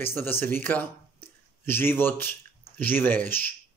pesna da se vika Život živeš.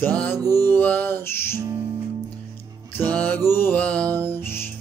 Taguvaš, taguvaš,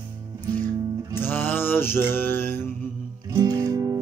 tažem,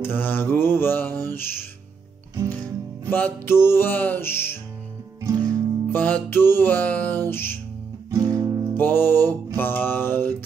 taguvaš. Patuasz, patuasz, popad.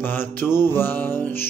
patuasz,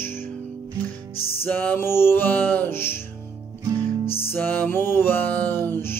samuwasz, samuwasz,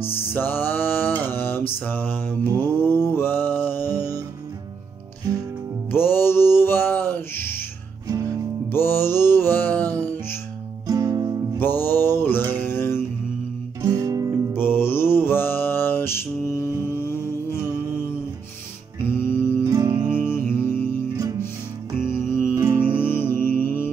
sam samuwa, boduwasz, boduwasz.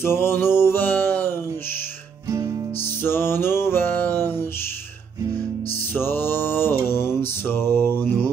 Mm. Sonúvaš, sonúvaš, son, sonúvaš.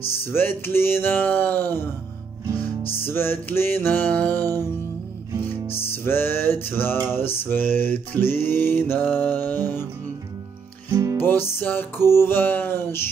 Svetlina, svetlina, svetla svetlina. Posakúvaš,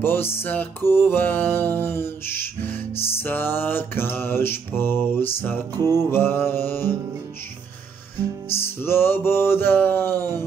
posakúvaš, sakáš, posakúvaš. Sloboda,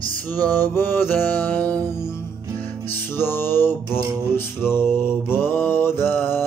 sloboda, slobo, sloboda.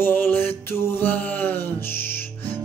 Poletúvaš,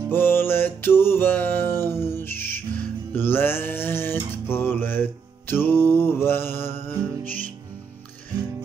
poletúvaš, let poletúvaš.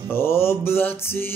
Oblaci,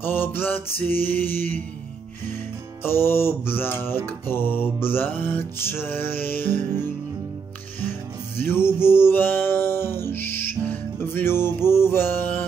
oblaci, oblak oblačen. Vľubováš, vľubováš,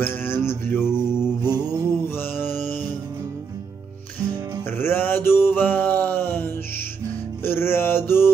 vľúben, vľubováš. Radováš, radováš,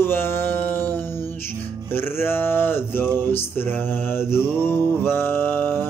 radosť radováš.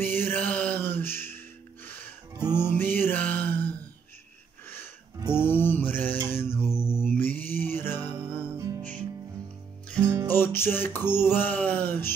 Umíráš, umíráš, umren umíráš. Očekúvaš,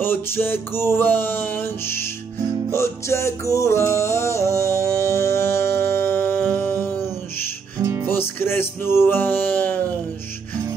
očekúvaš, očekúvaš. Voskresnúvaš,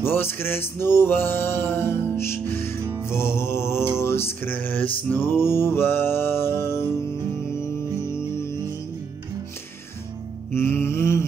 voskresnúvaš, Vos cres nova Živeš, hum.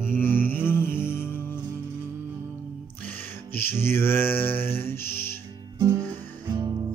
hum.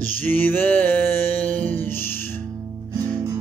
živeš,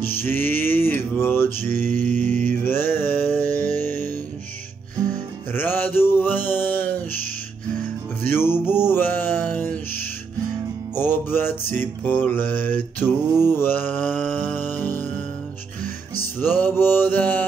živo živeš. Oblaci poletúvaš, sloboda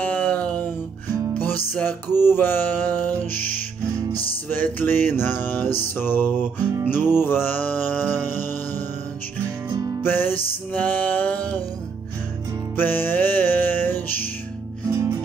posakúvaš, svetlina sonúvaš, pesná peš,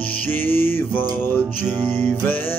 život živeš.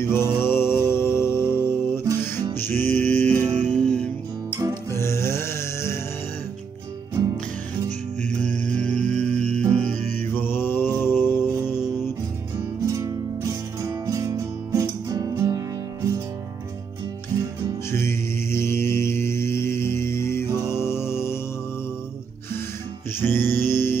J'ai